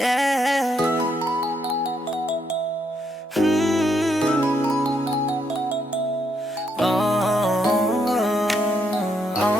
yeah อืมอ๋ออ๋อ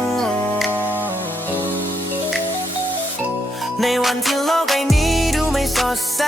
ในวันที่โลกใบนี้ดูไม่สดใส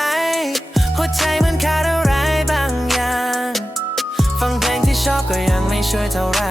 หัวใจมันขาดอะไรบางอย่าง ฟังเพลงที่ชอบก็ยังไม่ช่วยเท่าไร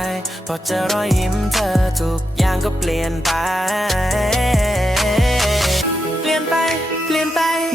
พอเจอรอยยิ้มเธอทุกอย่างก็เปลี่ยนไป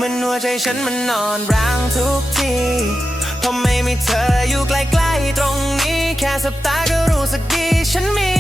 มันหัวใจฉันมันนอนร้างทุกทีเพราะไม่มีเธออยู่ใกล้ๆตรงนี้ แค่สบตาก็รู้สึกดีฉันมี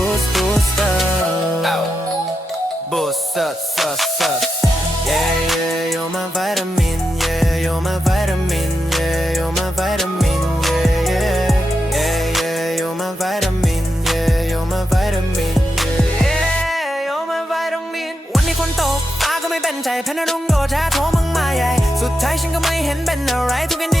ใจแพนรุ่งโดดแท้โทรมึงมาใหญ่ สุดท้ายฉันก็ไม่เห็นเป็นอะไรทุกอย่างดีขึ้นทัน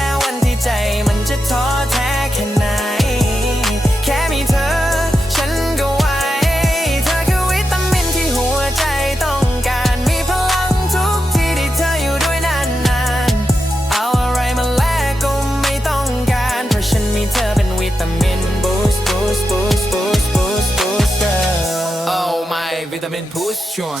it's joy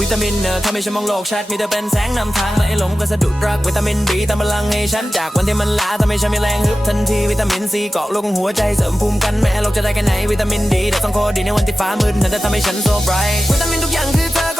วิตามินเนอร์ทำให้ฉันมองโลกชัด มีเธอเป็นแสงนำทางและไอ้หลงก็สะดุดรัก วิตามินบีตามพลังให้ฉัน จากวันที่มันล้าทำให้ฉันมีแรงฮึบทันที วิตามินซีเกาะโลกของหัวใจ เสริมภูมิกันแม้โลกจะได้แค่ไหน วิตามินดีแต่ต้องโคดีในวันที่ฟ้ามืดเธอจะทำให้ฉันโซไบรท์วิตามินทุกอย่างคือเธอ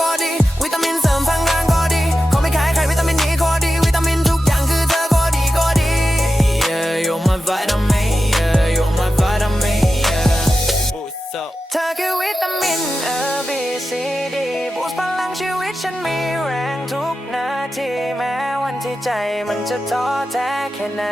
เธอคือวิตามิน A B C D บูสต์พลังชีวิตฉันมีแรงทุกนาทีแม้วันที่ใจมันจะท้อแท้แค่ไหน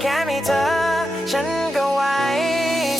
แค่มีเธอ ฉันก็ไหว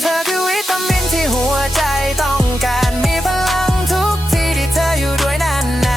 เธอคือวิตามินที่หัวใจต้องการมีพลังทุกที่ที่เธออยู่ด้วยน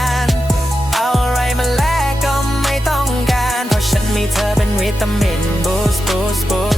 านๆ เอาอะไรมาแลกก็ไม่ต้องการ เพราะฉันมีเธอเป็นวิตามิน boost boost boost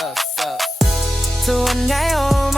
up, up. So ngayon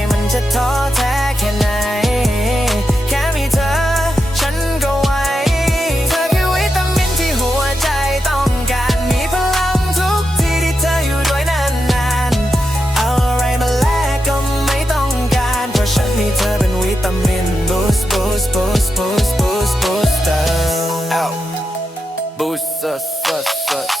boost, boost, down. Out. Boost, sus, sus, sus.